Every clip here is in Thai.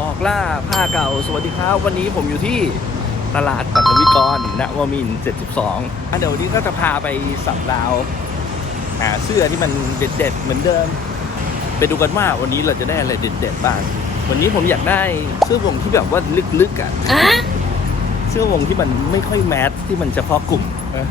ออกล่าผ้าเก่า สวัสดีครับ วันนี้ผมอยู่ที่ตลาดปัทวิกรณวมินทร์72อะเดี๋ยววันนี้ก็จะพาไปสับราว หาเสื้อที่มันเด็ดๆ เหมือนเดิม ไปดูกันว่าวันนี้เราจะได้อะไรเด็ดๆบ้าง วันนี้ผมอยากได้เสื้อวงที่แบบว่าลึกๆอะเสื้อวงที่มันไม่ค่อยแมสที่มันเฉพาะกลุ่มนะ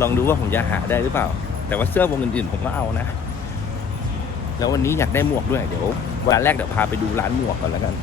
ลองดูว่าผมจะหาได้หรือเปล่า แต่ว่าเสื้อวงอื่นๆผมก็เอานะ แล้ววันนี้อยากได้หมวกด้วยเดี๋ยววันแรกเดี๋ยวพาไปดูร้านหมวกก่อนแล้วกัน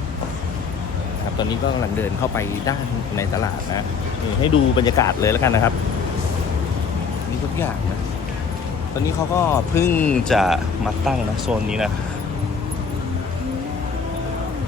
ครับตอนนี้ก็กำลังเดินเข้าไปด้านในตลาดนะนี่ให้ดูบรรยากาศเลยแล้วกันนะครับนี่ทุกอย่างนะตอนนี้เขาก็เพิ่งจะมาตั้งนะโซนนี้นะ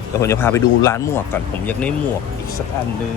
เดี๋ยวผมจะพาไปดูร้านหมวกก่อนผมอยากได้หมวกอีกสักอันหนึ่ง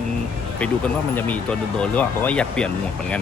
ไปดูกันว่ามันจะมีตัวโดนๆหรือเปล่าเพราะว่าอยากเปลี่ยนหมวกเหมือนกัน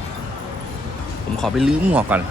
ผมขอไปลื้อหมวกก่อน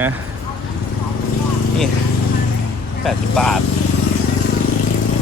นะ นี่แปดสิบบาท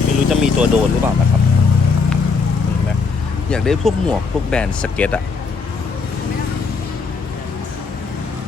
ไม่รู้จะมีตัวโดนหรือเปล่านะครับนะอยากได้พวกหมวกพวกแบรนด์สเก็ตอะ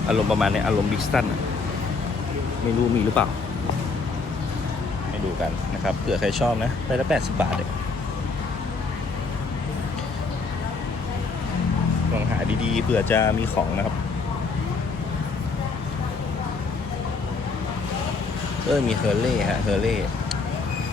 อารมณ์ประมาณนี้อารมณ์บิ๊กสตันอะไม่รู้มีหรือเปล่าให้ดูกันนะครับเผื่อใครชอบนะไปละ80บาทเองลองหาดีๆเผื่อจะมีของนะครับ เออมีเฮอร์เล่ฮะเฮอร์เล่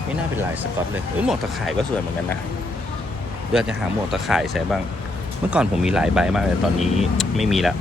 ไม่น่าเป็นลายสกอตเลยเอ้ยหมวกตะข่ายก็สวยเหมือนกันนะเดี๋ยวจะหาหมวกตะข่ายใส่บ้าง เมื่อก่อนผมมีหลายใบมากเลยตอนนี้ไม่มีละ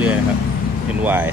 เรื่อยๆนะครับ NY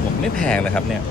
หมวกไม่แพงนะครับเนี่ย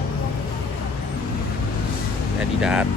Adidas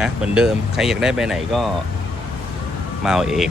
นะเหมือนเดิมใครอยากได้ใบไหนก็มาเอาเอง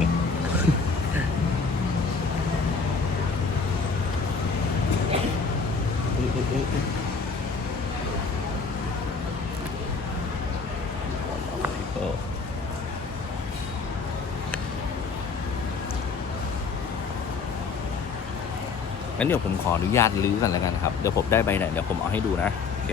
งั้นเดี๋ยวผมขออนุญาตลื้อกันแล้วกันครับ เดี๋ยวผมได้ใบไหนเดี๋ยวผมเอาให้ดูนะ โอเค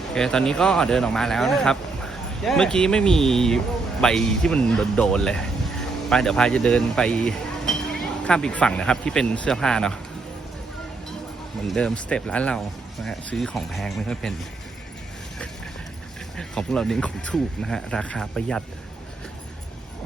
โอเค ตอนนี้ก็เดินออกมาแล้วนะครับ เมื่อกี้ไม่มีใบที่มันโดนๆเลย ไปเดี๋ยวพายจะเดินไปข้ามอีกฝั่งนะครับ ที่เป็นเสื้อผ้าเนาะเหมือนเดิมสเต็ปร้านเรานะฮะซื้อของแพงไม่ค่อยเป็น ของพวกเราเน้นของถูกนะฮะ ราคาประหยัด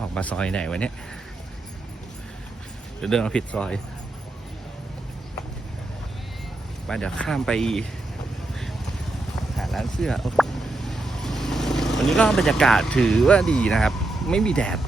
ออกมาซอยไหนวะเนี่ยเดี๋ยวเดินมาผิดซอยไปเดี๋ยวข้ามไปหาร้านเสื้อโอ้โห วันนี้ก็บรรยากาศถือว่าดีนะครับ ไม่มีแดด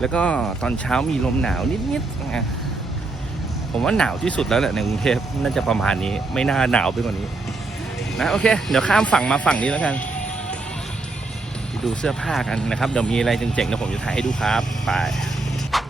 แล้วก็ตอนเช้ามีลมหนาวนิดๆนะผมว่าหนาวที่สุดแล้วแหละในกรุงเทพน่าจะประมาณนี้ ไม่น่าหนาวไปกว่านี้ นะโอเค เดี๋ยวข้ามฝั่งมาฝั่งนี้แล้วกันไปดูเสื้อผ้ากันนะครับ เดี๋ยวมีอะไรเจ๋งๆเดี๋ยวผมจะถ่ายให้ดูครับ ไป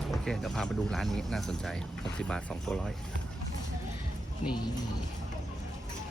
โอเค เดี๋ยวพาไปดูร้านนี้น่าสนใจ60บาท2ตัวร้อยนี่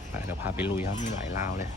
ไปเดี๋ยวพาไปลุยครับมีหลายราวเลย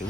ดู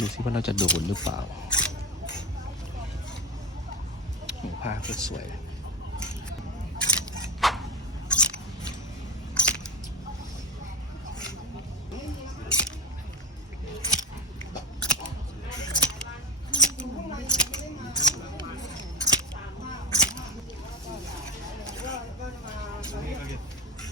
ดูสิว่าเราจะโดนหรือเปล่าหมูผ้าก็สวยเลย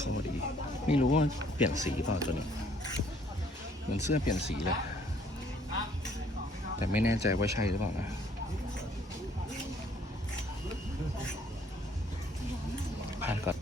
ข้อดี ไม่รู้ว่าเปลี่ยนสีเปล่าตัวนี้ มือนเสื้อเปลี่ยนสีเลย แต่ไม่แน่ใจว่าใช่หรือเปล่านะ ผ่านก่อน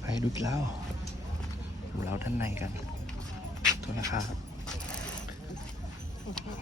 ไปดูอีกแล้วดูแล้วท่านในกันโทษนะครับ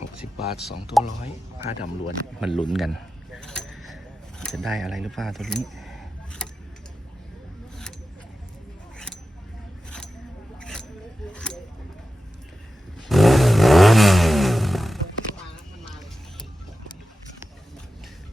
หกสิบบาทสองตัวร้อยผ้าดำล้วนมันลุ้นกัน จะได้อะไรหรือเปล่าตัวนี้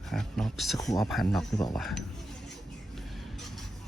ฮาร์ดน็อกสกูอพันน็อกหรือเปล่าวะ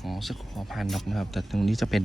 อ๋อสกูอพันน็อกนะครับ แต่ตรงนี้จะเป็น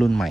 รุ่นใหม่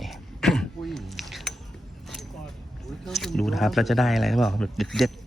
ดูนะครับเราจะได้อะไรหรือเปล่าแบบเด็ดๆ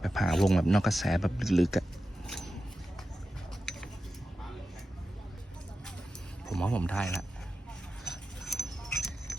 แบบ หาวงแบบนอกกระแสแบบลึกๆอะผมว่าผมได้ละ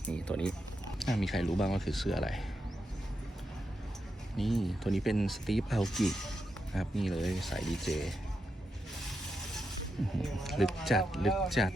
นี่ตัวนี้อะมีใครรู้บ้างว่าคือเสื้ออะไร นี่ตัวนี้เป็นสตีฟอัลกินะครับนี่เลยสายดีเจลึกจัดลึกจัด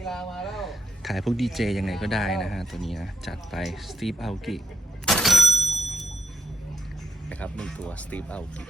ขายพวกดีเจยังไงก็ได้นะฮะ ตัวนี้นะ จัดไปสตีฟอัลกิ นะครับหนึ่งตัวสตีฟอัลกิ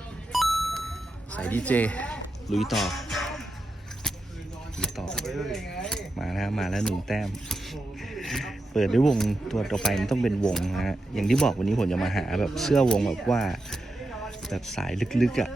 สายดีเจลุยต่อลุยต่อ มาแล้วมาแล้วหนึ่งแต้ม เปิดด้วยวงตัวต่อไปมันต้องเป็นวงนะฮะอย่างที่บอกวันนี้ผมจะมาหาแบบเสื้อวงแบบว่า แบบสายลึกๆอะ่ะ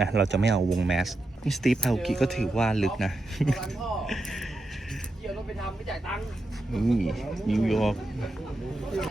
นะเราจะไม่เอาวงแมสนี่สตีฟเอากิก็ถือว่าลึกนะเกี่ยวรถไปทำไม่จ่ายตังค์ นี่นิวยอร์ก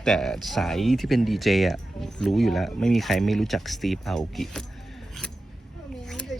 แต่สายที่เป็นดีเจอะ รู้อยู่แล้ว ไม่มีใครไม่รู้จักสตีฟอาโกิ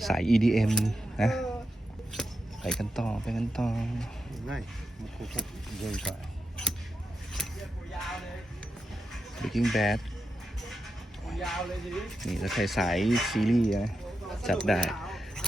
สาย EDM นะไปกันต่อ ไปกันต่อง่ายเดินไป Breaking Bad นี่แล้วใครสายซีรีส์นะจับได้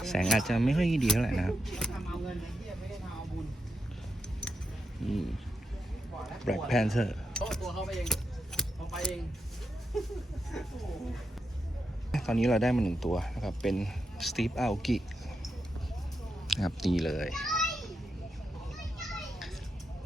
แสงอาจจะไม่ค่อยดีเท่าไหร่นะครับ อืม Black Panther โต๊ะตัวเขาไปเองเขาไปเอง ตอนนี้เราได้มาหนึ่งตัวนะครับ เป็น Steve Aoki นะครับนี่เลย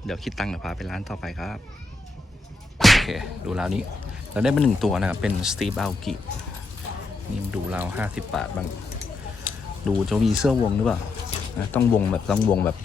เดี๋ยวคิดตังค์เดี๋ยวพาไปร้านต่อไปครับ โอเค ดูราวนี้ เราได้มาหนึ่งตัวนะครับ เป็น Steve Aoki นี่มาดูราวห้าสิบบาทบ้าง ดูจะมีเสื้อวงหรือเปล่านะต้องวงแบบต้องวงแบบ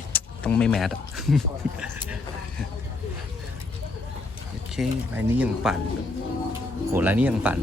ต้องไม่แมสอะโอ เคลายนี้ยังปั่นโหลายนี้ยังปั่น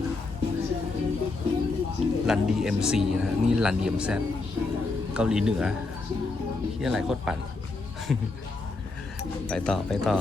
รัน DMC นะนี่รัน DMZ เกาหลีเหนือที่อะไรโคตรปั่น ไปต่อไปต่อ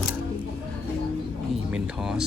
นี่เมนทอส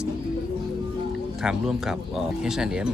ทำร่วมกับเอ่อ H&M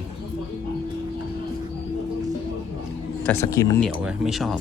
แต่สกินมันเหนียวไงไม่ชอบ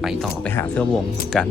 ไปต่อไปหาเสื้อวงกัน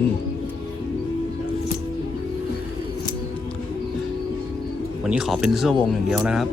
วันนี้ขอเป็นเสื้อวงอย่างเดียวนะครับ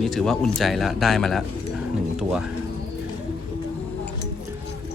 นี่ถือว่าอุ่นใจแล้วได้มาแล้วหนึ่งตัว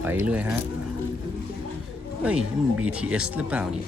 ไปเรื่อยฮะ เฮ้ยนี่มัน BTS หรือเปล่านี่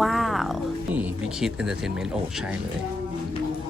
ว้าว นี่ Big Kid Entertainment โอ้ใช่เลย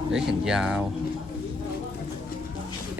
ได้เห็นยาวใน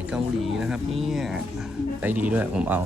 เกาหลีนะครับเนี่ยได้ดีด้วยผมเอา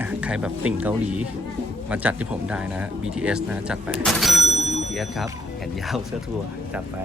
อะใครแบบติ่งเกาหลีมาจัดที่ผมได้นะ BTS นะจัดไป BTS ครับแขนยาวเสื้อทัวร์จัดไป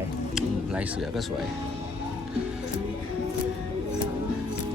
อืมลายเสือก็สวย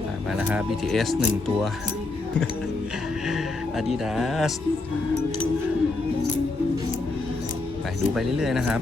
อะมาแล้วฮะ BTS หนึ่งตัว Adidas ไปดูไปเรื่อย ๆ นะครับ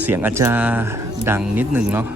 เสียงอาจจะ ดังนิดหนึ่งเนาะ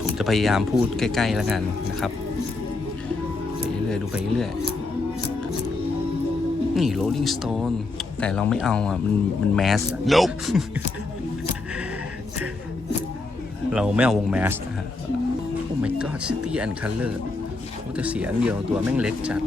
ผมจะพยายามพูดใกล้ ๆ แล้วกันนะครับไปเรื่อยๆดูไปเรื่อยๆนี่ Rolling Stone แต่เราไม่เอาอะ มันมันแมส nope เราไม่เอาวงแมสนะฮะโอ้ my god City and Color โอ้แต่เสียอันเดียวตัวแม่งเล็กจัด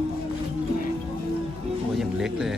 ตัวอย่างเล็กเลย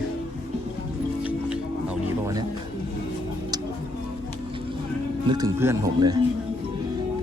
ถึงเพื่อนผมเลย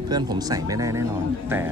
เพื่อนผมใส่ไม่ได้แน่นอน แต่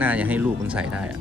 น่าจะให้ลูกมันใส่ได้อะ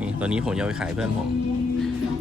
นี่ตัวนี้ผมจะเอาไปขายเพื่อนผม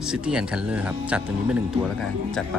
City and Color ครับ จัดตัวนี้เป็นหนึ่งตัวแล้วกัน จัดไป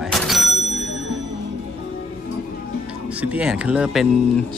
City and Color เป็น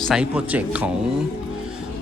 ไซต์โปรเจกต์ของ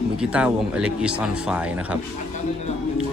มือกีตาร์วง Alex is on fire นะครับ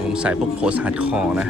วงสายพวกโพสฮาร์ดคอร์นะ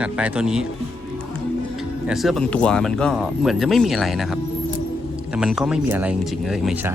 จัดไปตัวนี้แต่เสื้อบางตัวมันก็เหมือนจะไม่มีอะไรนะครับ แต่มันก็ไม่มีอะไรจริงๆเลยไม่ใช่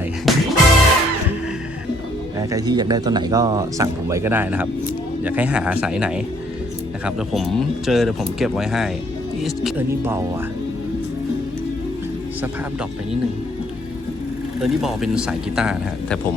ใครที่อยากได้ตัวไหนก็สั่งผมไว้ก็ได้นะครับ อยากให้หาสายไหนนะครับเดี๋ยวผมเจอเดี๋ยวผมเก็บไว้ให้นี่เออนี่บอลอะสภาพดรอปไปนิดนึงเออนี่บอลเป็นสายกีตาร์นะฮะแต่ผม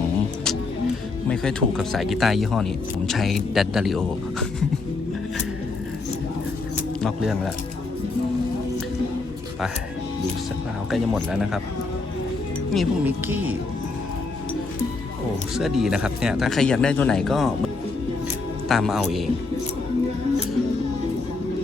ไม่ค่อยถูกกับสายกีตาร์ยี่ห้อนี้ ผมใช้ดัดดาริโอนอกเรื่องแล้วไป ดูสักราวใกล้จะหมดแล้วนะครับ มีพวกมิกกี้ โอ้ เสื้อดีนะครับเนี่ย ถ้าใครอยากได้ตัวไหนก็ตามมาเอาเอง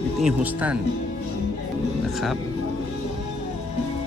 วิตนี่ฮูสตันนะครับ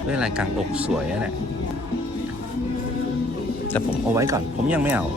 ด้วยลายกลางอกสวยนะเนี่ยแต่ผมเอาไว้ก่อน ผมยังไม่เอา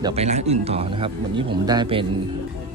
เดี๋ยวไปร้านอื่นต่อนะครับ วันนี้ผมได้เป็น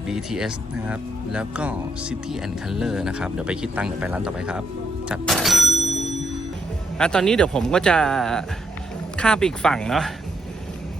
BTS นะครับ แล้วก็ City and Color นะครับ เดี๋ยวไปคิดตังค์เดี๋ยวไปร้านต่อไปครับ จัดไป อะตอนนี้เดี๋ยวผมก็จะข้ามไปอีกฝั่งเนาะ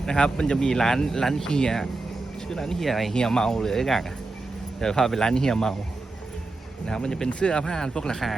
นะครับ มันจะมีร้านร้านเฮีย ชื่อร้านเฮียอะไรเฮียเมาหรืออะไรอย่างอะเดี๋ยวพาไปร้านเฮียเมานะครับมันจะเป็นเสื้อผ้าพวกราคา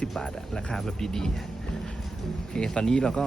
50 บาทอะราคาแบบดีๆโอเคตอนนี้เราก็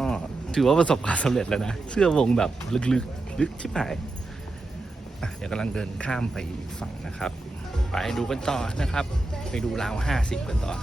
ถือว่าประสบความสำเร็จแล้วนะ เสื้อวงแบบลึกๆ ลึกชิบหายเดี๋ยวกำลังเดินข้ามไปอีกฝั่งนะครับ ไปดูกันต่อนะครับ ไปดูราวห้าสิบกันต่อ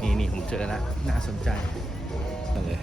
นี่นี่ผมเจอแล้วน่าสนใจเอาเลย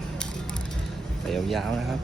ไปยาวๆนะครับ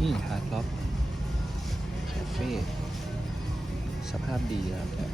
นี่ฮาร์ดล็อกคาเฟ่สภาพดีนะครับเนี่ย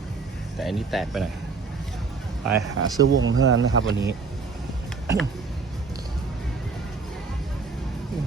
แต่อันนี้แตกไปหน่อยไปหาเสื้อวงเท่านั้นนะครับ วันนี้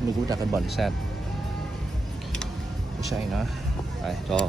ไม่รู้จักกันบ่อนแซดไม่ใช่นะไปรอ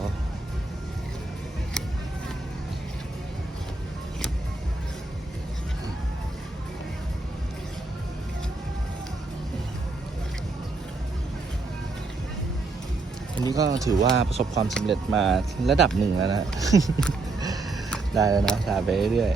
นี้ก็ถือว่าประสบความสำเร็จมาระดับหนึ่งแล้วนะได้แล้วนะถ่ายไปเรื่อย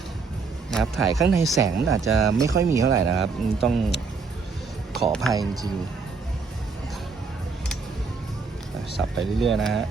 ๆนะครับถ่ายข้างในแสงมันอาจจะไม่ค่อยมีเท่าไหร่นะครับต้องขออภัยจริงๆสับไปเรื่อยๆนะฮะ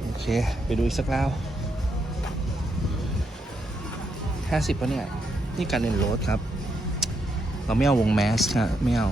โอเค ไปดูอีกสักเล่าห้าสิบปะเนี่ย นี่การเล่นรถครับ เราไม่เอาวงแมสนะไม่เอา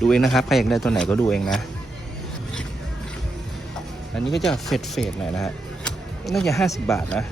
ดูเองนะครับ ใครอยากได้ตัวไหนก็ดูเองนะ อันนี้ก็จะเฟดเฟดหน่อยนะฮะ น่าจะห้าสิบบาทนะ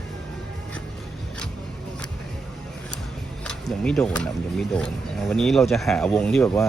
ยังไม่โดนอะยังไม่โดน วันนี้เราจะหาวงที่แบบว่า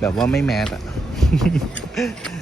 แบบว่าไม่แมสอะ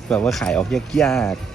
แบบว่าขายออกยากๆ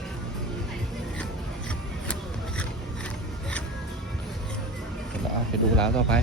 เดี๋ยวเราเอาไปดูร้านต่อไป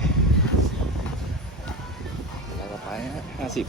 ร้านต่อไปห้าสิบ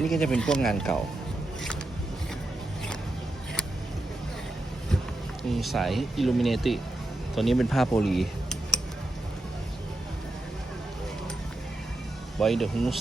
นี่ก็จะเป็นพวกงานเก่า มีสายอิลูมิเนติตัวนี้เป็นผ้าโพลีไวเดอะฮูส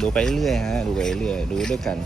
ดูไปเรื่อยฮะ ดูไปเรื่อย ดูด้วยกัน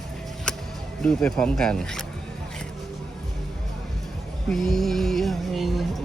ดูไปพร้อมกันวี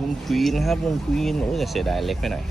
วงควีนนะครับวงควีนโอ้ยแต่เสียดายเล็กไปหน่อย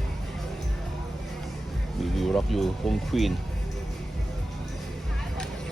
วิววิวร็อกอยู่วงควีน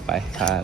ไปทาน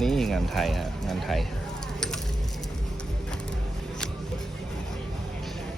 นี่งานไทยฮะงานไทย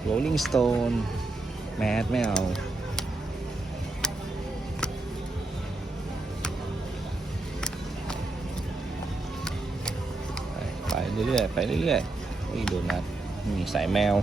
Rolling Stone แมสไม่เอา เรื่อยๆไปเรื่อยๆนี่โดนัทมีสายแมว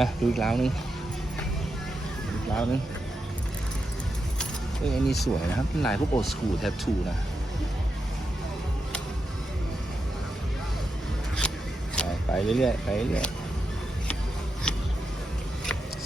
นะดูอีกแล้วนึงดูอีกแล้วนึงเอ้ยอันนี้สวยนะครับลายพวกโอสคูแทททูนะไปไปเรื่อยๆไปเรื่อยๆ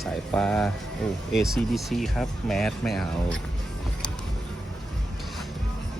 สายปลาโอ้ ACDC ครับ แมสไม่เอา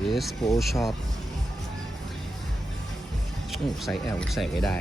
Yes Pro Shop อู้ใส่ L ใส่ไม่ได้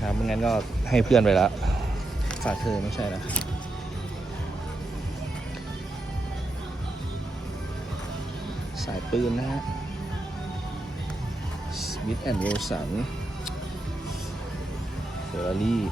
ครับไม่งั้นก็ให้เพื่อนไปแล้ว ฝากเธอไม่ใช่นะสายปืนนะฮะสมิธแอนด์โวสันเฟอร์รารี่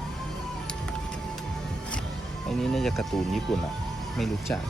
อันนี้น่าจะการ์ตูนญี่ปุ่นอะไม่รู้จัก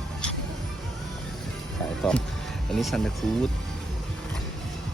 ขายต่อ อันนี้ซันตาครูด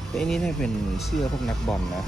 อันนี้น่าจะเป็นเสื้อพวกนักบอลนะ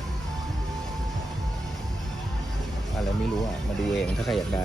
อะไรไม่รู้อะ มาดูเองถ้าใครอยากได้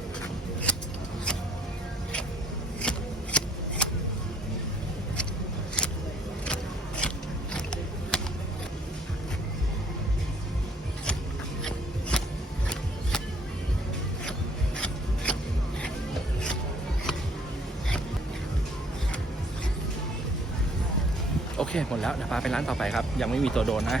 พาไปร้านต่อไปครับ ยังไม่มีตัวโดนนะ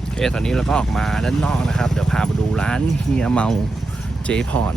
โอเคตอนนี้เราก็ออกมาด้านนอกนะครับ เดี๋ยวพามาดูร้านเฮียเมาเจพร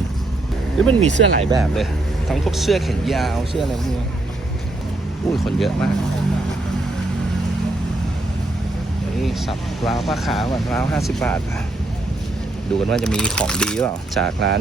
หรือมันมีเสื้อหลายแบบเลย ทั้งพวกเสื้อแขนยาวเสื้ออะไรพวกนี้อุ้ยคนเยอะมากนี่สับราวผ้าขาวก่อนราวห้าสิบบาท ดูกันว่าจะมีของดีหรือเปล่า จากร้าน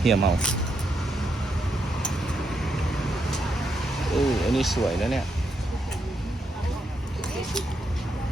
เฮียเมาอู้อันนี้สวยนะเนี่ย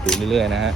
ดูเรื่อยๆนะฮะ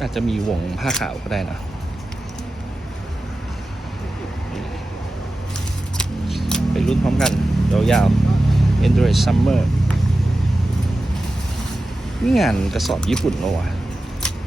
อาจจะมีวงผ้าขาวก็ได้นะไปรุ่นพร้อมกันยาวๆ Android Summer นี่งานกระสอบญี่ปุ่นเหรอวะ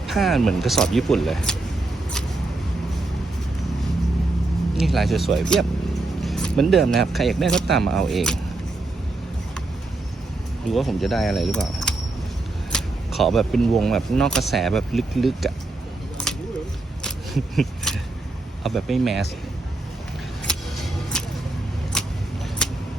ผ้าเหมือนกระสอบญี่ปุ่นเลย นี่ลายสวยๆเพียบ เหมือนเดิมนะครับ ใครอยากได้ก็ตามมาเอาเอง ดูว่าผมจะได้อะไรหรือเปล่า ขอแบบเป็นวงแบบนอกกระแสแบบลึกๆอะ่ะ เอาแบบไม่แมส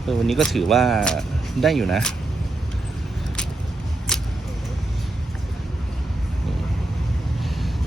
เออวันนี้ก็ถือว่าได้อยู่นะ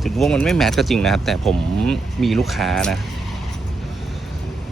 ถึงวงมันไม่แมสก็จริงนะครับ แต่ผมมีลูกค้านะ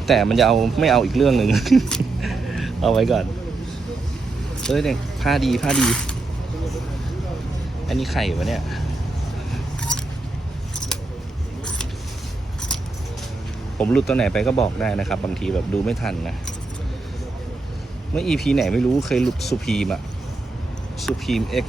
แต่มันจะเอาไม่เอาอีกเรื่องหนึ่ง เอาไว้ก่อน เอ้ยเนี่ยผ้าดีผ้าดี อันนี้ไข่วะเนี่ยผมหลุดตัวไหนไปก็บอกได้นะครับ บางทีแบบดูไม่ทันนะ เมื่อ EP ไหนไม่รู้เคยหลุดสุพีมอะสุพีม X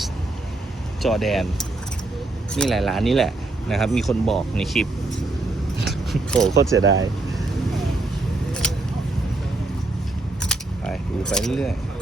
จอแดน นี่แหละร้านนี้แหละนะครับ มีคนบอกในคลิปโอ้โหโคตรเสียดาย ไป ดูไปเรื่อยๆ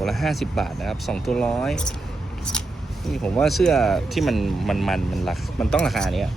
ตัวละห้าสิบบาทนะครับสองตัวร้อยนี่ผมว่าเสื้อที่มันมันมันมันราคมันต้องราคาเนี้ย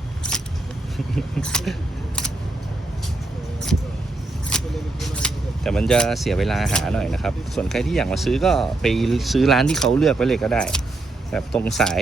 แต่มันจะเสียเวลาหาหน่อยนะครับ ส่วนใครที่อยากมาซื้อก็ไปซื้อร้านที่เขาเลือกไว้เลยก็ได้ แบบตรงสาย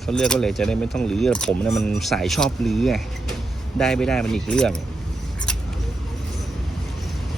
เขาเลือกก็เลยจะได้ไม่ต้องรื้อผมเนี่ยมันสายชอบรื้อไงได้ไม่ได้มันอีกเรื่อง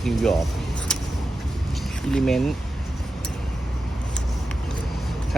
นิวยอร์กอิลิเมนต์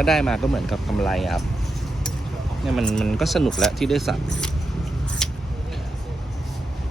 ถ้าได้มาก็เหมือนกับกำไรครับ เนี่ยมันมันก็สนุกแล้วที่ได้สั่ง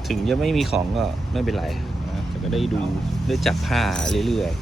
ถึงจะไม่มีของก็ไม่เป็นไรนะแต่ก็ได้ดูได้จับผ้าเรื่อยๆ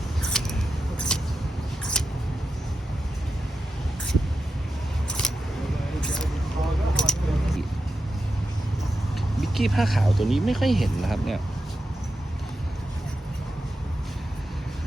บิกกี้ผ้าขาวตัวนี้ไม่ค่อยเห็นนะครับเนี่ย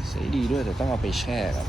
ใสดีด้วยแต่ต้องเอาไปแช่ครับ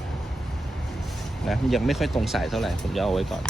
นะยังไม่ค่อยตรงสายเท่าไหร่ผมจะเอาไว้ก่อน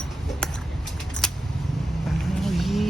เฮี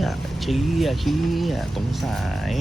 ยเชี่ยเชี่ยตรงสาย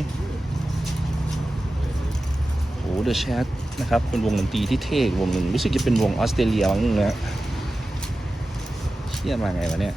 โอ้เดอะแชทนะครับ เป็นวงดนตรีที่เท่วงหนึ่งรู้สึกจะเป็นวงออสเตรเลียมั้งนะเชี่ยมาไงวะเนี่ย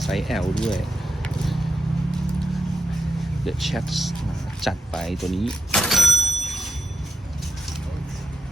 ไซส์ L ด้วย The Chat จัดไปตัวนี้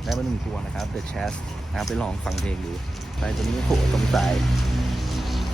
ได้มาหนึ่งตัวนะครับ The Chat นะไปลองฟังเพลงดูไปตัวนี้โหตรงใจ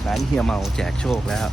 ร้านเฮียเมาแจกโชคแล้ว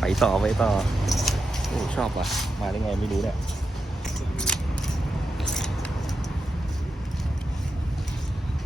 ไปต่อไปต่อ โอ้ชอบว่ะ มาได้ไงไม่รู้เนี่ย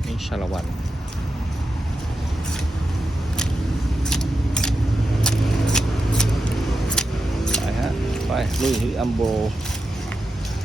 นี่ชาละวันไปฮะ ไปลุยที่อัมโบ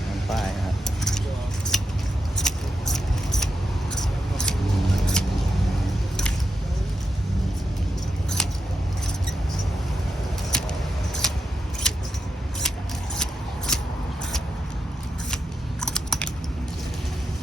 อันป้ายฮะ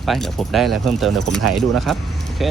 ไปเดี๋ยวผมได้อะไรเพิ่มเติมเดี๋ยวผมถ่ายให้ดูนะครับ โอเค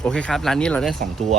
โอเคครับ ร้านนี้เราได้ 2 ตัว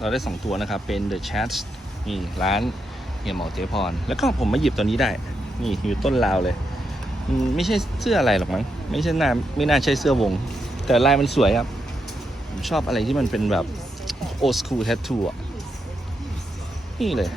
เราได้ 2 ตัวนะครับ เป็น The Chat นี่ร้านเฮียหมอเจพร แล้วก็ผมมาหยิบตัวนี้ได้ นี่อยู่ต้นราวเลย ไม่ใช่เสื้ออะไรหรอกมั้ง ไม่ใช่น่าไม่น่าใช่เสื้อวง แต่ลายมันสวยครับ ผมชอบอะไรที่มันเป็นแบบ old school tattoo อะ นี่เลย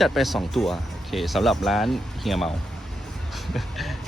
จัดไป 2 ตัว เคสำหรับร้านเฮียเมา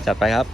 จัดไปครับ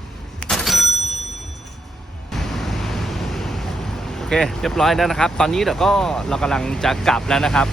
โอเค เรียบร้อยแล้วนะครับ ตอนนี้เดี๋ยวก็เรากำลังจะกลับแล้วนะครับ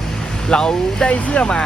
เราได้เสื้อมา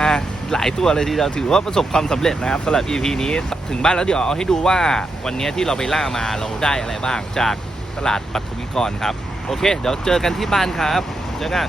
หลายตัวเลยทีเดียวถือว่าประสบความสำเร็จนะครับสำหรับ EP นี้ถึงบ้านแล้วเดี๋ยวเอาให้ดูว่าวันนี้ที่เราไปล่ามาเราได้อะไรบ้างจากตลาดปัทวิกรครับ โอเค เดี๋ยวเจอกันที่บ้านครับ เจอกัน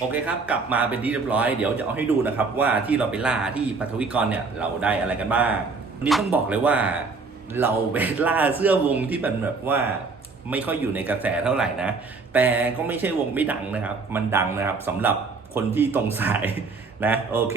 โอเคครับ กลับมาเป็นที่เรียบร้อย เดี๋ยวจะเอาให้ดูนะครับว่าที่เราไปล่าที่ปัทวิกรเนี่ยเราได้อะไรกันบ้างวันนี้ต้องบอกเลยว่า เราไปล่าเสื้อวงที่เป็นแบบว่าไม่ค่อยอยู่ในกระแสเท่าไหร่นะ แต่ก็ไม่ใช่วงไม่ดังนะครับ มันดังนะครับสำหรับคนที่ตรงสายนะ โอเค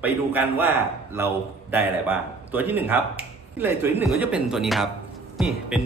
ไปดูกันว่าเราได้อะไรบ้าง ตัวที่หนึ่งครับ ที่เลยตัวที่หนึ่งก็จะเป็นตัวนี้ครับ นี่เป็น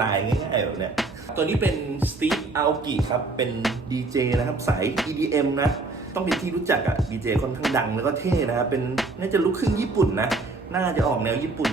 ลายง่ายๆแบบเนี้ย ตัวนี้เป็นสตีฟอัลกิครับ เป็นดีเจนะครับ สาย EDM นะ ต้องเป็นที่รู้จักอะดีเจค่อนข้างดังแล้วก็เท่นะครับ เป็นน่าจะลุกครึ่งญี่ปุ่นนะ น่าจะออกแนวญี่ปุ่น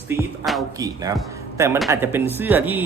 สตีฟอัลกินะครับ แต่มันอาจจะเป็นเสื้อที่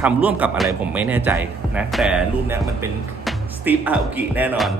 ทำร่วมกับอะไรผมไม่แน่ใจนะ แต่รูปนี้มันเป็นสตีฟอัลกิแน่นอน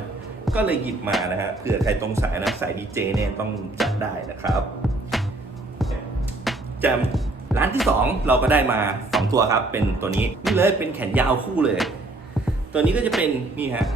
ก็เลยหยิบมานะฮะ เผื่อใครตรงสายนะ สายดีเจเนี่ยต้องจับได้นะครับแจม ร้านที่ 2 เราก็ได้มา 2 ตัวครับ เป็นตัวนี้นี่เลยเป็นแขนยาวคู่เลย ตัวนี้ก็จะเป็นนี่ฮะ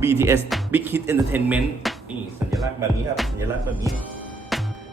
BTS Big Hit Entertainment นี่สัญลักษณ์แบบนี้ครับ สัญลักษณ์แบบนี้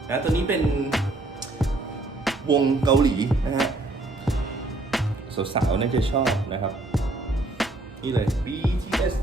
นะตัวนี้เป็นวงเกาหลีนะฮะสาวๆน่าจะชอบนะครับ นี่เลย BTS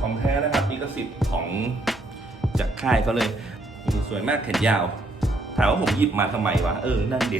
ของแท้นะครับนี่ก็สิบของจากค่ายเขาเลย สวยมากแขนยาว ถามว่าผมหยิบมาทำไมวะ เออ นั่นดิ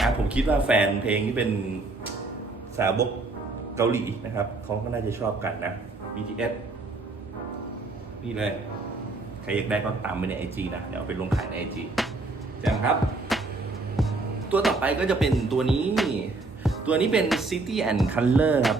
นะผมคิดว่าแฟนเพลงที่เป็นสาวกเกาหลีนะครับ เขาก็น่าจะชอบกันนะ BTS นี่เลย ใครอยากได้ก็ตามไปในไอจีนะ เดี๋ยวเอาไปลงขายในไอจีแจ้งครับ ตัวต่อไปก็จะเป็นตัวนี้ ตัวนี้เป็น City and Color ครับ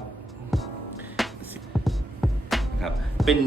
ครับ เป็น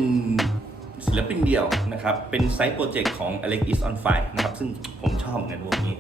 ศิลปินเดียวนะครับ เป็นไซต์โปรเจกต์ของ Alex is on fire นะครับ ซึ่งผมชอบเหมือนกันวงนี้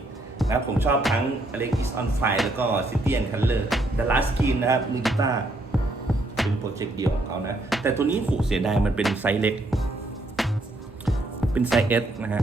นะครับผมชอบทั้ง Alex is on fire แล้วก็ City and Color The Last Scene นะครับมือกีตาร์เป็นโปรเจกต์เดี่ยวของเขานะ แต่ตัวนี้ผูกเสียดายมันเป็นไซส์เล็ก เป็นไซส์ S นะฮะ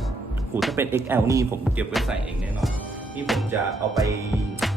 หูถ้าเป็น XL นี่ผมเก็บไว้ใส่เองแน่นอนนี่ผมจะเอาไป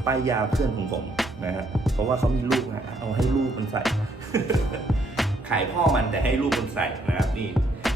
ป้ายยาเพื่อนของผมนะฮะเพราะว่าเขามีลูกนะเอาให้ลูกมันใส่ขายพ่อมันแต่ให้ลูกมันใส่นะครับนี่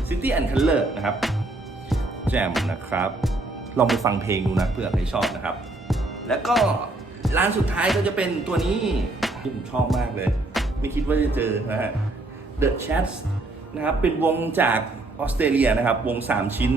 City and Color นะครับ แจมนะครับ ลองไปฟังเพลงดูนะเผื่อใครชอบนะครับ แล้วก็ร้านสุดท้ายก็จะเป็นตัวนี้ที่ผมชอบมากเลย ไม่คิดว่าจะเจอนะฮะ The Chats นะครับ เป็นวงจากออสเตรเลียนะครับ วง 3 ชิ้น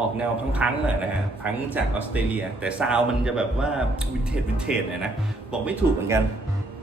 ออกแนวพังๆหน่อยนะฮะพังจากออสเตรเลีย แต่ซาวมันจะแบบว่าวินเทจวินเทจหน่อยนะ บอกไม่ถูกเหมือนกัน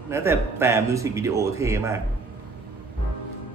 นะแต่แต่มิวสิกวิดีโอเท่มาก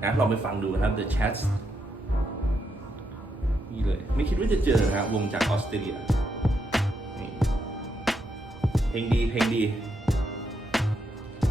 นะลองไปฟังดูนะครับ The Chats นี่เลย ไม่คิดว่าจะเจอนะวงจากออสเตรเลียนี่เพลงดีเพลงดี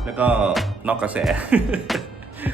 แล้วก็นอกกระแส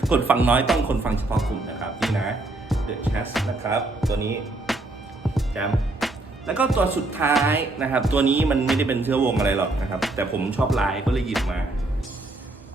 คนฟังน้อยต้องคนฟังเฉพาะกลุ่มนะครับนี่นะ The Chats นะครับ ตัวนี้จำแล้วก็ตัวสุดท้ายนะครับ ตัวนี้มันไม่ได้เป็นเชื้อวงอะไรหรอกนะครับ แต่ผมชอบลายก็เลยหยิบมา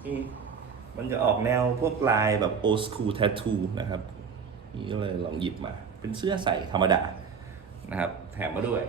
นี่มันจะออกแนวพวกลายแบบ old school tattoo นะครับ นี่ก็เลยลองหยิบมา เป็นเสื้อใส่ธรรมดานะครับ แถมมาด้วย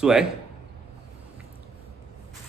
สวย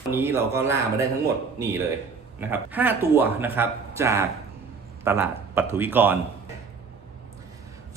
วันนี้เราก็ล่ามาได้ทั้งหมดนี่เลยนะครับ5ตัวนะครับจากตลาดปัทวิกร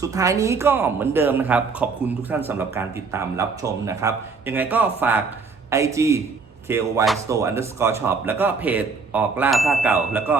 สุดท้ายนี้ก็เหมือนเดิมนะครับ ขอบคุณทุกท่านสำหรับการติดตามรับชมนะครับ ยังไงก็ฝาก IG KOY Store Underscore Shop แล้วก็เพจออกล่าผ้าเก่า แล้วก็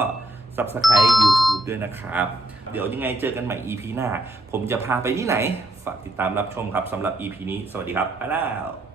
Subscribe YouTube ด้วยนะครับ เดี๋ยวยังไงเจอกันใหม่ EP หน้า ผมจะพาไปที่ไหน ฝากติดตามรับชมครับสำหรับ EP นี้ สวัสดีครับไปแล้ว